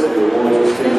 Deus, Deus, Deus.